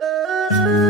Música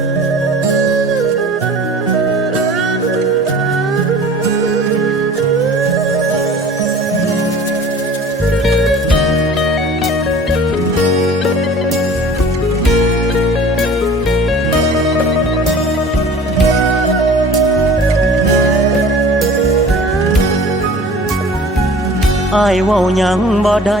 อายเว้าหยังบ่ได้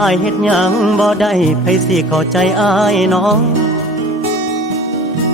อายเฮ็ดหยังบ่ได้ไผสิเข้าใจอายน้อง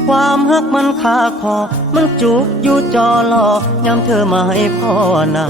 ความฮักมันคาคอ มันจุกอยู่จอลอยามเธอมาให้พ่อนา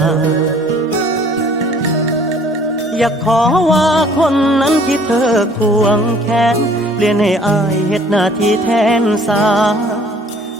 อยากขอว่าคนนั้นที่เธอควงแขนเปลี่ยนให้อายเฮ็ดหน้าที่แทนสา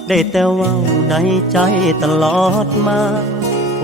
ได้แต่ว่าในใจตลอดมา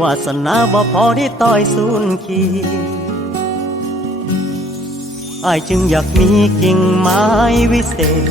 วาสนาบ่พอที่ต่อยสูนขีอายจึงอยากมีกิ่งไม้วิเศษ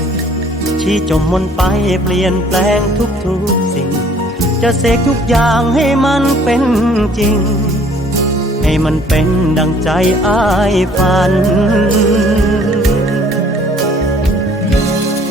ชี้จมมนไปเปลี่ยนแปลงทุกๆสิ่ง จะเสกทุกอย่างให้มันเป็นจริง ให้มันเป็นดังใจอายฝัน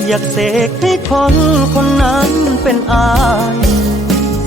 อยากเสกให้คนคนนั้นเป็นอาย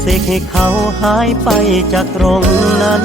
เสกให้เขาหายไปจากตรงนั้น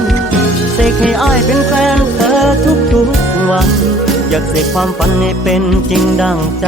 เสกให้อ้ายเป็นแฟนเธอทุกๆวัน อยากเสกความฝันให้เป็นจริงดังใจ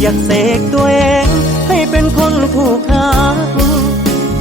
อยากเสกตัวเองให้เป็นคนถูกหา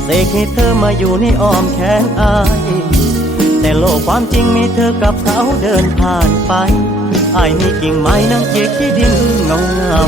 เสกให้เธอมาอยู่ในอ้อมแขนอ้ายแต่โลกความจริงมีเธอกับเขาเดินผ่านไปอ้ายมีกิ่งไม้นั่งเกียกที่ดินเงาเงา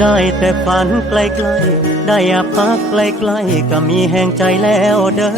ได้แต่ฝันไกลๆ ได้อาพักไกลๆ ก็มีแห่งใจแล้วเด้อ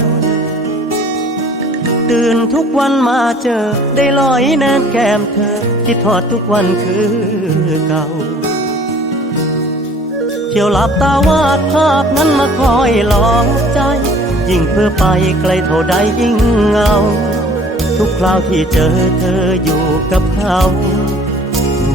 ตื่นทุกวันมาเจอ ได้ลอยแนนแก้มเธอ คิดทอดทุกวันคือเก่า เที่ยวหลับตาวาดภาพนั้นมาคอยหลอกใจ ยิ่งเพื่อไปไกลเท่าใดยิ่งเงา ทุกคราวที่เจอเธออยู่กับเขา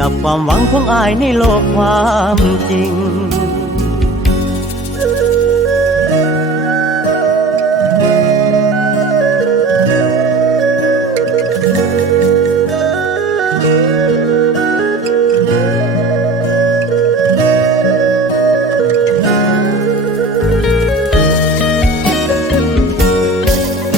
ดับความหวังของอายในโลกความจริง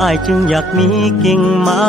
อายจึงอยากมีกิ่งไม้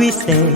วิเศษ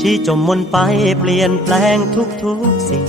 ที่จมมนไปเปลี่ยนแปลงทุกๆสิ่ง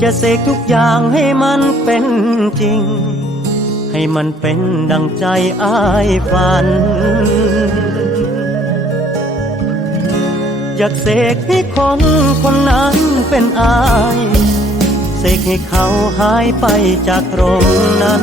จะเสกทุกอย่างให้มันเป็นจริง ให้มันเป็นดังใจอายฝัน อยากเสกให้คนคนนั้นเป็นอายเสกให้เขาหายไปจากตรงนั้น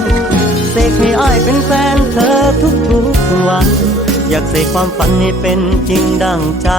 เสกให้อายเป็นแฟนเธอทุกๆวัน อยากเสกความฝันให้เป็นจริงดังใจ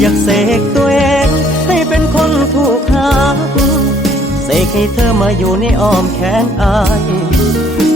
อยากเสกตัวเองให้เป็นคนถูกหาเสกให้เธอมาอยู่ในอ้อมแขนอาย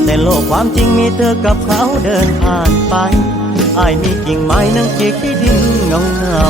แต่โลกความจริงมีเธอกับเขาเดินผ่านไปอายมีกิ่งไม้นั่งเกียกที่ดินเงาเงา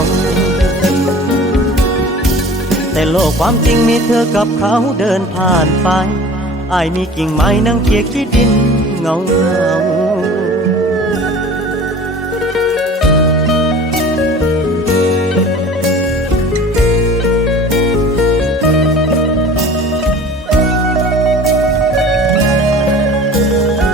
แต่โลกความจริงมีเธอกับเขาเดินผ่านไปอายมีกิ่งไม้นั่งเกียกที่ดินเงาเงา